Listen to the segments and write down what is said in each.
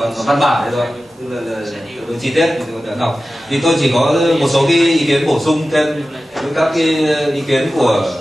bằng văn bản rồi. Tức là, là, chi tiết đã đọc. Thì tôi chỉ có một số cái ý kiến bổ sung thêm với các cái ý kiến của,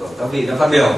của các vị đã phát biểu.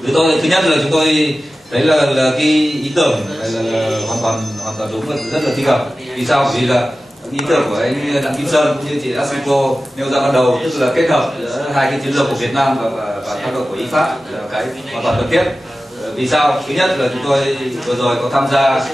Với tôi thứ nhất là chúng tôi đấy là là cái ý tưởng là, là, là hoàn toàn hoàn toàn đúng và rất là thích hợp. Vì sao? Vì là ý tưởng của anh đặng kim sơn cũng như chị Asuko nêu ra ban đầu tức là kết hợp giữa hai cái chiến lược của Việt Nam và và, và tác động của ý pháp là cái hoàn toàn cần thiết. Ờ, vì sao? Thứ nhất là chúng tôi vừa rồi có tham gia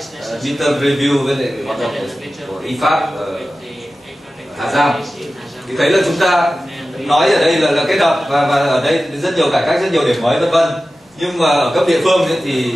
midterm review với lại hoạt động của, của y pháp ở Hà Giang. Thì thấy là chúng ta nói ở đây là là kết hợp và và ở đây rất nhiều cải cách rất nhiều điểm mới vân vân. Nhưng mà ở cấp địa phương ấy thì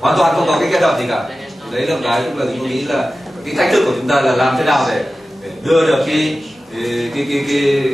hoàn toàn không có cái kết hợp gì cả. Đấy là cái cũng là tôi nghĩ là cái thách thức của chúng ta là làm thế nào để, để đưa được cái cái cái, cái, cái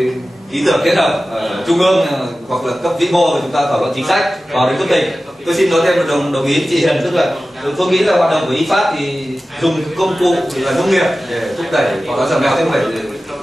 ý tưởng kết hợp ở trung ương hoặc là cấp vĩ mô của chúng ta thảo luận chính sách vào đến cấp tỉnh tôi xin nói thêm một đồng đồng ý chị Hiền tức là tôi nghĩ là hoạt động của y pháp thì dùng công cụ là nông nghiệp để thúc đẩy đó giảm nghèo không phải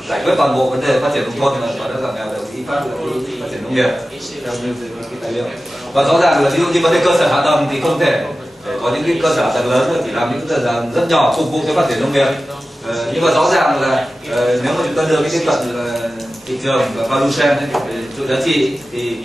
giải quyết toàn bộ vấn đề phát triển nông thôn mà đó giảm nghèo được y pháp là phát triển nông nghiệp. Theo như cái tài liệu. Và rõ ràng là ví dụ như vấn đề cơ sở hạ tầng thì không thể để có những cái cơ sở tầng lớn chỉ làm những cơ sở rất nhỏ phục vụ cho phát triển nông nghiệp. Ờ, nhưng mà rõ ràng là ờ, nếu mà chúng ta đưa cái tiếp cận là thị trường và value chuỗi giá trị thì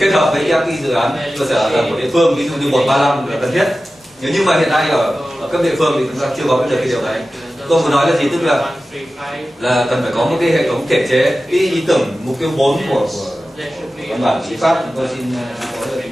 kết hợp với các cái dự án cơ sở ở tầng của địa phương ví dụ như 135 là cần thiết. Nếu như mà hiện nay ở, ở cấp địa phương thì chúng ta chưa có được cái điều này tôi muốn nói là gì? Tức là là cần phải có một cái hệ thống thể chế cái ý tưởng mục tiêu 4 của của văn bản chính pháp. Chúng tôi xin à,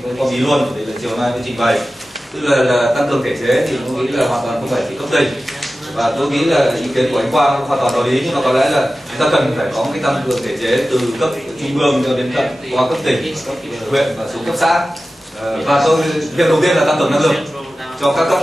tôi có ý luôn để là chiều nay tôi trình bày. Tức là, là tăng cường thể chế thì tôi nghĩ là hoàn toàn không phải chỉ cấp tỉnh và tôi nghĩ là ý kiến của anh Quang hoàn toàn hợp lý nhưng mà có lẽ là chúng ta cần phải có một cái tăng cường thể chế từ cấp trung ương cho đến tận qua cấp tỉnh, cấp huyện và xuống cấp xã. Ờ, và tôi, việc đầu tiên là tăng cường năng lực cho các cấp.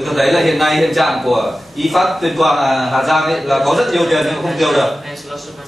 Chúng tôi thấy là hiện nay hiện trạng của y pháp tuyên quang à, hà giang ấy là có rất nhiều tiền nhưng mà không tiêu được.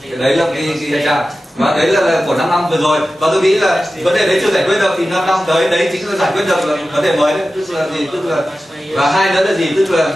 Thì đấy là cái, cái hiện trạng. Và đấy là, là của 5 năm vừa rồi. Và tôi nghĩ là vấn đề đấy chưa giải quyết được thì 5 năm tới đấy chính là giải quyết được là vấn đề mới đấy. Tức là gì? Tức là và hai nữa là gì? Tức là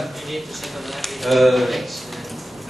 uh,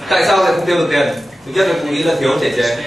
tại sao lại không tiêu được tiền? Thứ nhất là tôi nghĩ là thiếu thể chế.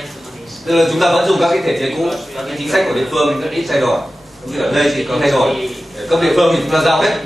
Tức là chúng ta vẫn dùng các cái thể chế cũ. Các cái chính sách của địa phương rất ít thay đổi. Cũng như ở đây thì có thay đổi cấp địa phương thì chúng ta giao hết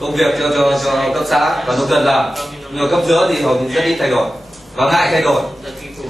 công việc cho cho cho cấp xã và nông dân làm. Nhưng mà cấp giữa thì hầu như rất ít thay đổi. Và ngại thay đổi.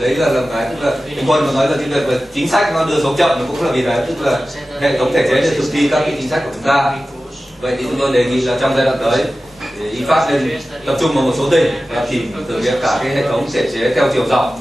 Đấy là làm cái, tức là anh quân mà nói là cái việc là chính sách nó đưa xuống chậm, nó cũng là vì là, tức là hệ thống thể chế để thực thi các cái chính sách của chúng ta. Vậy thì chúng tôi đề nghị là trong giai đoạn tới, thì y pháp nên tập trung vào một số tỉnh và chỉ thử nghiệm cả cái hệ thống thể chế theo chiều rộng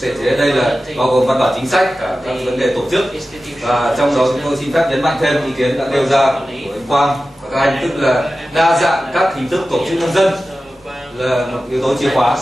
thể chế đây là bao gồm văn bản chính sách cả các vấn đề tổ chức. Và trong đó chúng tôi xin phép nhấn mạnh thêm ý kiến đã nêu ra của anh Quang và các anh tức là đa dạng các hình thức tổ chức nông dân là một yếu tố chìa khóa.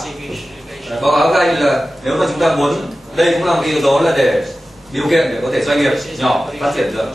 Báo cáo các anh là nếu mà chúng ta muốn đây cũng là một yếu tố là để điều kiện để có thể doanh nghiệp nhỏ phát triển được.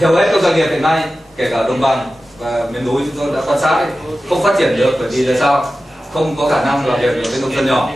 Theo hết các doanh nghiệp hiện nay kể cả đồng bằng và miền núi chúng tôi đã quan sát ấy, không phát triển được bởi vì là sao? Không có khả năng làm việc với nông dân nhỏ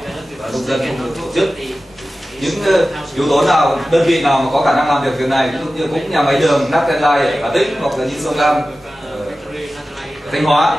và nông dân không được tổ chức. Những ờ, yếu tố nào đơn vị nào mà có khả năng làm việc việc này ví dụ như cũng nhà máy đường Nattenline ở Hà Tĩnh hoặc là như sông Lam ờ, Thanh Hóa.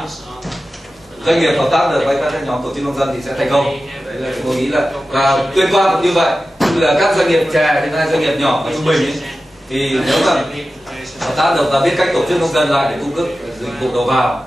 Doanh nghiệp hợp tác được với các nhóm tổ chức nông dân thì sẽ thành công. Đấy là tôi nghĩ là và tuyên quang cũng như vậy. Như là các doanh nghiệp chè hiện nay doanh nghiệp nhỏ và trung bình ấy, thì nếu mà hợp tác được và biết cách tổ chức nông dân lại để cung cấp dịch vụ đầu vào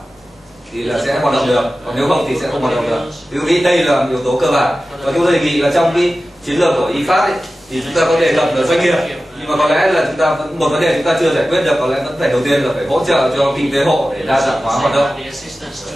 thì là sẽ hoạt động được. Còn nếu không thì sẽ không hoạt động được. Thì tôi nghĩ đây là yếu tố cơ bản. Và chúng tôi đề nghị là trong cái chiến lược của y pháp ấy, thì chúng ta có đề cập là doanh nghiệp. Nhưng mà có lẽ là chúng ta vẫn một vấn đề chúng ta chưa giải quyết được có lẽ vẫn phải đầu tiên là phải hỗ trợ cho kinh tế hộ để đa dạng hóa hoạt động.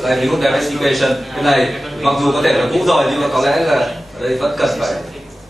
Là ví diversification. Cái này mặc dù có thể là cũ rồi nhưng mà có lẽ là ở đây vẫn cần phải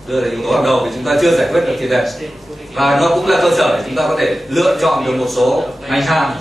đưa ra yếu tố hàng đầu vì chúng ta chưa giải quyết được triệt đề và nó cũng là cơ sở để chúng ta có thể lựa chọn được một số ngành hàng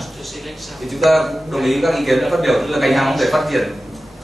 ta cũng đồng ý các ý kiến đã phát biểu, tức là ngành hàng không thể phát triển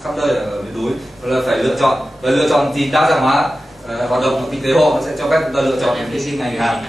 khắp nơi ở miền núi là phải lựa chọn. Và lựa chọn thì đa dạng hóa à, hoạt động kinh tế hộ nó sẽ cho phép chúng ta lựa chọn những cái ngành hàng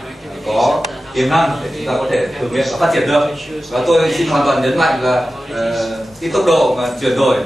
có tiềm năng để chúng ta có thể thử nghiệm và phát triển được. Và tôi xin hoàn toàn nhấn mạnh là à, cái tốc độ mà chuyển đổi à,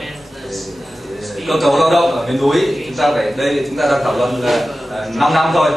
cơ cấu lao động ở miền núi, chúng ta phải, đây chúng ta đang thảo luận là 5 năm thôi,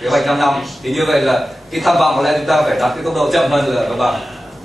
kế hoạch 5 năm. Thì như vậy là cái tham vọng có lẽ chúng ta phải đạt cái tốc độ chậm hơn là các bạn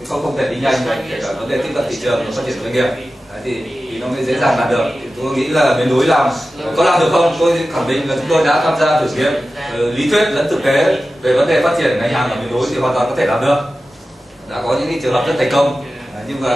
không không thể đi nhanh được kể cả vấn đề tiếp cận thị trường và phát triển doanh nghiệp. Đấy, thì, thì nó mới dễ dàng đạt được. Thì tôi nghĩ là miền núi làm có làm được không? Tôi khẳng định là chúng tôi đã tham gia thử nghiệm uh, lý thuyết lẫn thực tế về vấn đề phát triển ngành hàng ở miền núi thì hoàn toàn có thể làm được. Đã có những trường hợp rất thành công. Đấy, nhưng mà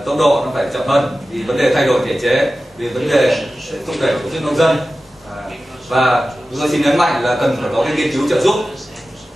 uh, tốc độ nó phải chậm hơn vì vấn đề thay đổi thể chế vì vấn đề ờ, thúc đẩy tổ chức nông dân. Và chúng tôi xin nhấn mạnh là cần phải có cái nghiên cứu trợ giúp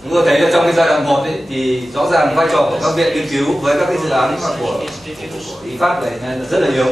chúng tôi thấy là trong cái giai đoạn một ấy, thì rõ ràng vai trò của các viện nghiên cứu với các cái dự án của, của, y pháp này rất là nhiều.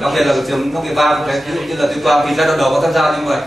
Đặc biệt là trường công nghệ ba cái ví dụ như là tuyên quang thì giai đoạn đầu có tham gia nhưng mà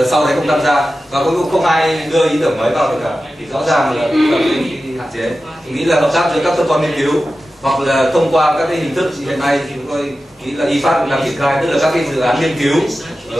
uh, sau đấy không tham gia. Và cuối cùng không ai đưa ý tưởng mới vào được cả. Thì rõ ràng là là cái, hạn chế. Tôi nghĩ là hợp tác giữa các cơ quan nghiên cứu hoặc là thông qua các cái hình thức hiện nay thì chúng tôi nghĩ là y pháp cũng đang triển khai tức là các cái dự án nghiên cứu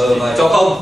uh, mà cho không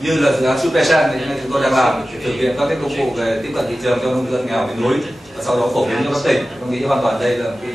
như là dự án Supersan thì chúng tôi đang làm thực hiện các cái công cụ về tiếp cận thị trường cho nông dân nghèo miền núi và sau đó phổ biến cho các tỉnh. Tôi nghĩ hoàn toàn đây là cái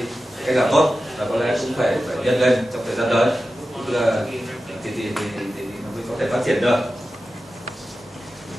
cách làm tốt và có lẽ cũng phải phải nhân lên trong thời gian tới. Tức là thì thì thì, thì, thì nó mới có thể phát triển được.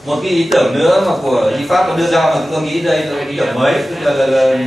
Một cái ý tưởng nữa mà của y pháp có đưa ra mà tôi nghĩ đây là ý tưởng mới tức là, là, là,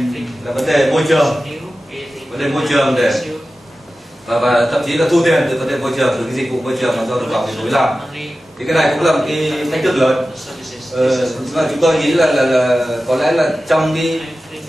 là vấn đề môi trường. Vấn đề môi trường để và, và thậm chí là thu tiền từ vấn đề môi trường từ cái dịch vụ môi trường mà do đồng bào miền núi làm. Thì cái này cũng là một cái thách thức lớn. Ờ, mà chúng tôi nghĩ là, là, là có lẽ là trong cái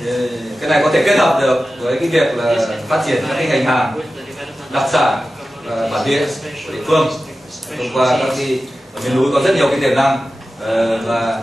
ờ, cái này có thể kết hợp được với cái việc là phát triển các cái ngành hàng đặc sản và bản địa của địa phương thông qua các cái ở miền núi có rất nhiều cái tiềm năng. Ờ, và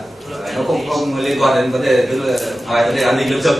nó không không liên quan đến vấn đề tức là ngoài vấn đề an ninh lương thực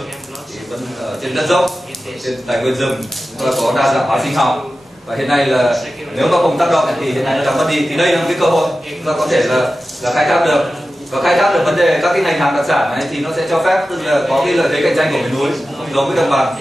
thì vẫn ở trên đất dốc trên tài nguyên rừng chúng ta có đa dạng hóa sinh học. Và hiện nay là nếu mà không tác động thì hiện nay nó đang mất đi. Thì đây là một cái cơ hội. Chúng ta có thể là là khai thác được. Và khai thác được vấn đề các cái ngành hàng đặc sản này thì nó sẽ cho phép tức là có cái lợi thế cạnh tranh của miền núi không giống với đồng bằng.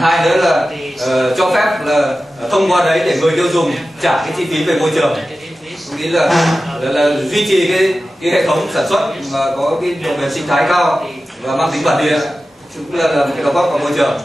Hai nữa là uh, cho phép là thông qua đấy để người tiêu dùng trả cái chi phí về môi trường. Tôi nghĩ là, là, là duy trì cái cái hệ thống sản xuất mà có cái độ bền sinh thái cao và mang tính bản địa cũng là, là một cái đóng góp vào môi trường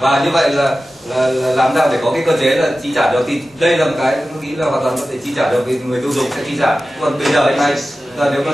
và như vậy là, là, là làm sao để có cái cơ chế là chi trả được thì đây là một cái tôi nghĩ là hoàn toàn có thể chi trả được vì người tiêu dùng sẽ chi trả. Còn bây giờ hiện nay là nếu mà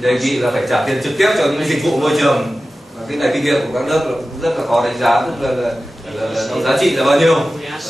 đề nghị là phải trả tiền trực tiếp cho những dịch vụ môi trường và cái này kinh nghiệm của các nước là cũng rất là khó đánh giá tức là, là, là, là, là giá trị là bao nhiêu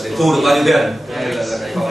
để thu được bao nhiêu tiền hay là, là cái khó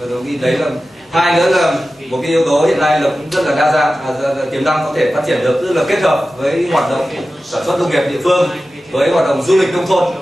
và tôi nghĩ đấy là hai nữa là một cái yếu tố hiện nay là cũng rất là đa dạng à, tiềm năng có thể phát triển được tức là kết hợp với hoạt động sản xuất nông nghiệp địa phương với hoạt động du lịch nông thôn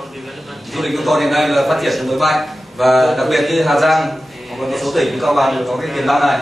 du lịch nông thôn hiện nay là phát triển tương đối mạnh và đặc biệt như Hà Giang hoặc là một số tỉnh như Cao Bằng có cái tiềm năng này.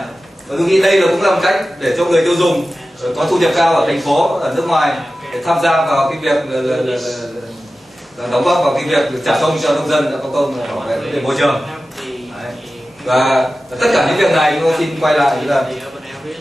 Và tôi nghĩ đây là cũng là một cách để cho người tiêu dùng ờ, có thu nhập cao ở thành phố ở nước ngoài để tham gia vào cái việc là, là, là, là, đóng góp vào cái việc trả công cho nông dân có công bảo vệ vấn đề môi trường. Đấy. và tất cả những việc này tôi xin quay lại là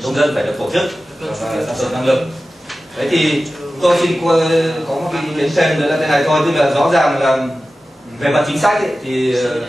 nông dân phải được tổ chức và sản xuất năng lực. Đấy thì tôi xin có một cái ý kiến thêm là thế này thôi tức là rõ ràng là về mặt chính sách ấy, thì ờ,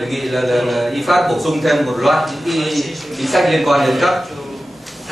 đề nghị là, là, là y phát bổ sung thêm một loạt những cái chính sách liên quan đến các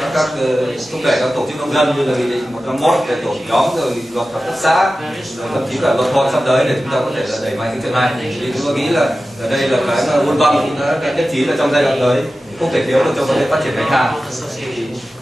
các các ờ, thúc đẩy các tổ chức nông dân như là nghị định 151 về tổ nhóm rồi luật hợp tác xã rồi thậm chí cả luật hội sắp tới để chúng ta có thể là đẩy mạnh cái chuyện này. Thì chúng tôi nghĩ là ở đây là cái mà quân văn cũng đã, đã nhất trí là trong giai đoạn tới không thể thiếu được trong vấn đề phát triển ngành hàng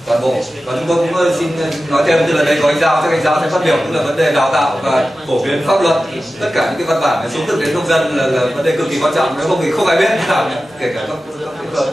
toàn bộ. Và chúng tôi cũng xin nói thêm tức là đây có anh giao các anh giao sẽ phát biểu tức là vấn đề đào tạo và phổ biến pháp luật. Tất cả những cái văn bản xuống thực đến nông dân là, là vấn đề cực kỳ quan trọng. Nếu không thì không ai biết kể cả các các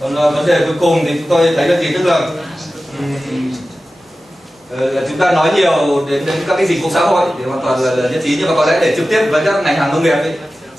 còn ờ, vấn đề cuối cùng thì chúng tôi thấy là gì? Tức là ờ, là chúng ta nói nhiều đến đến các cái dịch vụ xã hội thì hoàn toàn là, là nhất trí. Nhưng mà có lẽ để trực tiếp với các ngành hàng nông nghiệp ấy,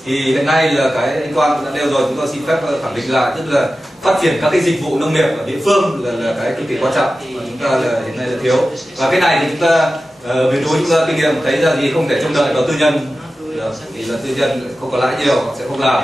thì hiện nay là cái anh Quang cũng đã nêu rồi chúng tôi xin phép ờ, khẳng định lại tức là phát triển các cái dịch vụ nông nghiệp ở địa phương là, là cái cực kỳ quan trọng mà chúng ta là hiện nay là thiếu. Và cái này thì chúng ta uh, miền núi chúng ta kinh nghiệm thấy ra gì không thể trông đợi vào tư nhân. Được là tư nhân không có lãi nhiều họ sẽ không làm.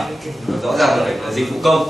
Rõ ràng là phải là dịch vụ công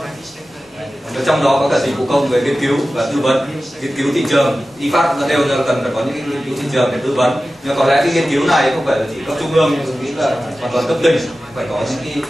và trong đó có cả dịch vụ công về nghiên cứu và tư vấn nghiên cứu thị trường. Y phát nó đều là cần phải có những nghiên cứu thị trường để tư vấn. Nhưng có lẽ cái nghiên cứu này không phải là chỉ có trung ương tôi nghĩ là hoàn toàn cấp tỉnh phải có những cái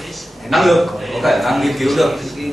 năng lực có khả năng nghiên cứu được những cái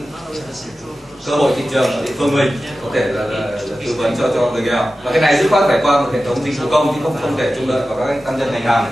cơ hội thị trường ở địa phương mình có thể là, là, là tư vấn cho cho người nghèo. Và cái này dứt khoát phải qua một hệ thống dịch vụ công chứ không không thể trông đợi vào các tăng nhân ngành hàng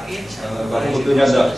ờ, và khu vực tư nhân được.